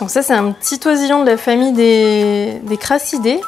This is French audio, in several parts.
Donc ça c'est un petit oisillon de la famille des, des crassidés.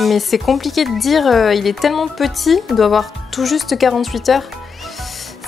Mais c'est compliqué de dire, euh, il est tellement petit, il doit avoir tout juste 48 heures.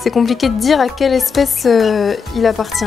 C'est compliqué de dire à quelle espèce euh, il appartient.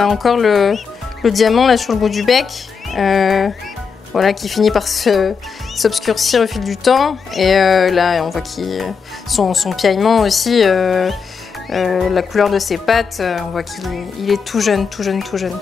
A encore le, diamant là sur le bout du bec, euh, voilà, qui finit par s'obscurcir au fil du temps. Et euh, là, on voit qu'il son, son piaillement aussi, euh, la couleur de ses pattes, on voit qu'il est, il est tout jeune, tout jeune, tout jeune.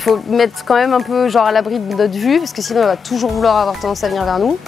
Il faut mettre quand même un peu genre à l'abri de notre vue, parce que sinon il va toujours vouloir avoir tendance à venir vers nous.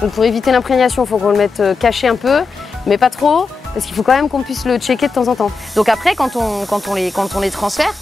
Donc pour éviter l'imprégnation, il faut qu'on le mette euh, caché un peu, mais pas trop, parce qu'il faut quand même qu'on puisse le checker de temps en temps. Donc après, quand on, les, transfère,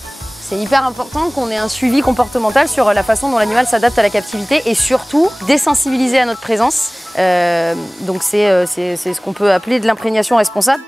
c'est hyper important qu'on ait un suivi comportemental sur la façon dont l'animal s'adapte à la captivité et surtout désensibiliser à notre présence. Euh, donc euh, c'est ce qu'on peut appeler de l'imprégnation responsable.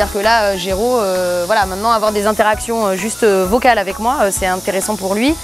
C'est-à-dire que là, euh, Géraud, euh, voilà, maintenant avoir des interactions euh, juste vocales avec moi, c'est intéressant pour lui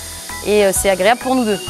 et c'est agréable pour nous deux.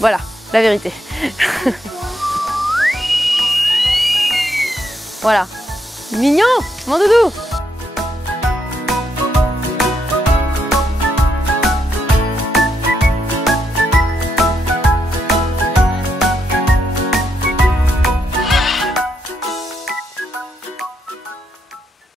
Voilà, la vérité. voilà. Mignon, mon doudou